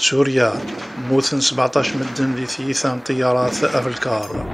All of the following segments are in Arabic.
سوريا موثن 17 مدن ذي ثيثان طيارات أفلكار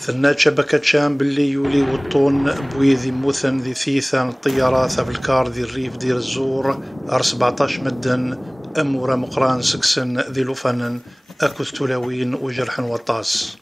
ثنات شبكة شام باللي يولي وطون بويذي موثن ذي ثيثان طيارات أفلكار ذي الريف دير الزور أر 17 مدن أمورا مقران سكسن ذي لفنن أكو ثلاوين وجرح وطاس.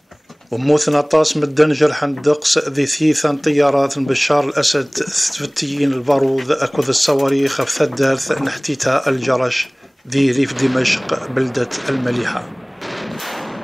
وموثن طاس مدن جرحا دقس ذي ثيثان طيارات بشار الأسد ثفتيين البارود ذي الصواريخ في ثدارث نحتيتا الجرش. ذي ريف دمشق بلدة المليحة.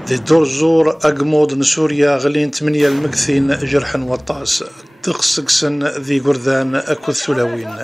ذي دور زور أقمود نسوريا غلين تمنية المكثين جرحا وطاس. تقسقسن ذي قرذان أكو الثلاوين.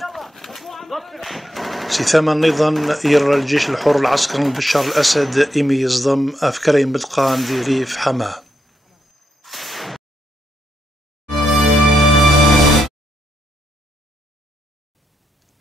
ثمان نظام يرى الجيش الحر العسكري بشار الأسد إيمي يصدم أفكاري مدقان ذي ريف حماة.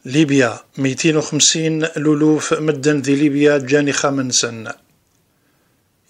ليبيا. 250 لولوف مدن ذي ليبيا. جاني خامنسن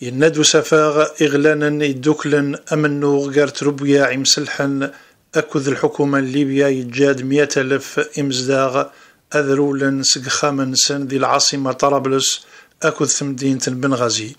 يندو سفاغ إغلانا يدوكلن أمنو غارت ربيا عمسلحن أكذ الحكومة الليبيا يجاد مئة ألف إمزداغ. أذرولن سق خامنسن ذي العاصمة طرابلس. أكذ ثمدينة بنغازي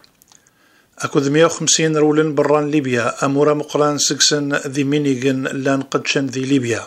أكذ 150 رولن بران ليبيا. أمورا مقران سكسن ذي مينيغن لأن قدشن ذي ليبيا.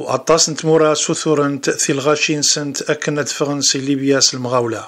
وأطاس نتمورا سوثورنت في الغاشين سنت أكنت فرنسي ليبيا المغاولة.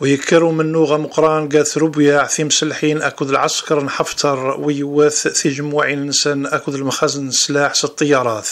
ويكروا منو غمقران قاث ربيا عثيم سلحين أكد العسكر نحفتر ويوث في جموعين نسن أكد المخازن سلاح الطيارات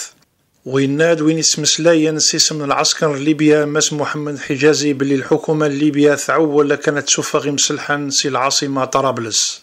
ويناد وين اسم سلايا سيسم العسكر ليبيا مس محمد حجازي باللي الحكومة الليبيا تعول كانت سفغي مسلحا سي العاصمة طرابلس.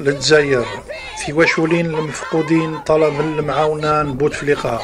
للجزائر. في وشولين المفقودين طلب المعاونة بوتفليقة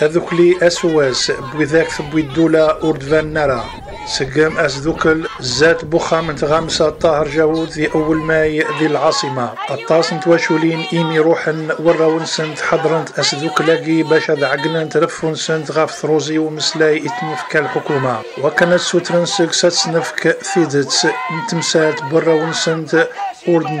تذكلي اسواس بوذاك ثبوي الدولة أردفان نرى سقام أسذوكل زات بوخا من تغامسة طاهر جاود ذي أول ماي ذي العاصمة. الطاسن تواشولين إيمي روحن وراون سنت حضرنت أسذوكلاقي باش عقنا ترفون سنت غاف ثروزي ومسلاي اتنفك الحكومة. وكانت سوترنسك ساتسنفك ثيدت نتمسات براون سنت أوردن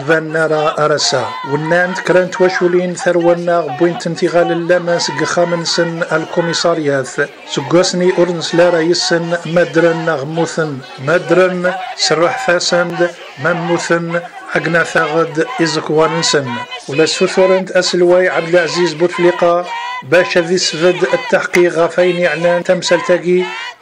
فان نارا أرسا ونانت كرانت واشولين ثرونا بوينت انتغال اللمس قخامن سن الكوميساريات سقوسني أوردن سلارا يسن مدرن غموثن مدرن سرح ثاسند مموثن أقنا ثاغد إزكوان سن ولا سوثورنت أسلوي عبد العزيز بوتفليقة باش ذي سفد التحقيق غافين يعني تمثل تاقي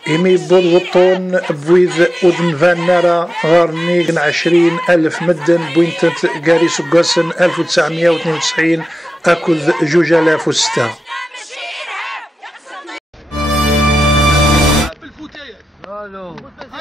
إمي بود وطون بويذ أذن فان نارا غارنيغن عشرين ألف مدن بوينتت قاري سقاسن ألف وتسعمية واثنين وتسعين أكذ جوج آلاف وستة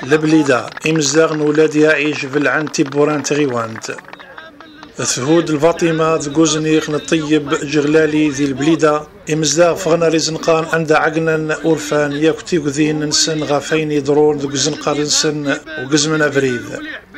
البليدة إمزاغ ولاد يعيش في العنتي بوران تغيوانت ثهود الفاطمة ذقوزنيخ نطيب جغلالي ذي البليدة إمزداغ فغنا رزنقان عند عقنا أورفان ياكتي ذين نسن غافين يدرون ذو زنقار نسن وقزمنا فريد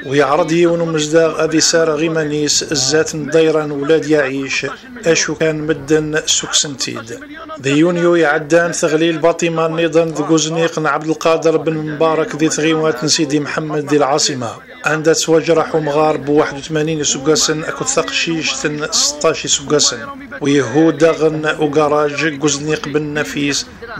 ويعرض يون مزداغ أذي سار غيمانيس الزات ضيرا ولاد يعيش. أشو كان مدن سوكسنتيد ذي يونيو يعدان ثغليل باطمة نيضا ذي قزنيق عبد القادر بن مبارك ذي ثغيوات سيدي محمد ذي العاصمة. عند توجرح مغار ب 81 سوغاسن أكو ثقشيش 16 سوغاسن ويهود دغن وقراج قزنيق بن نفيس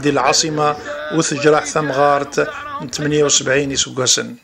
ذي العاصمة وثجرح ثمغارت 78 سوغاسن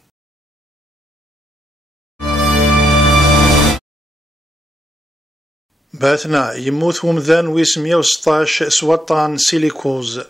باتنا يموت ومذان ويس 116 سوطان سيليكوز.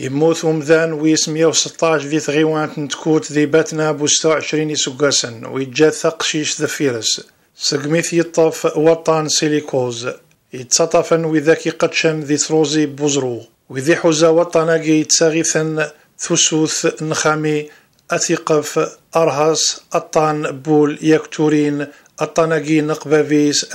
يموت ومذان ويس 116 في ثغيوان نتكوت ذي باتنا بو 26 سقاسن ويتجاد ثقشيش ذفيرس سقميث يطف وطان سيليكوز. يتسطفن وذاكي قدشن ذي ثروزي بوزرو. وذي حوزا وطناقي يتساغيثن ثسوث نخامي أثقف أرهس أطان بول يكتورين الطناقي نقبافيس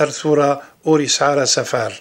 أرثورا أوريس عارة سفار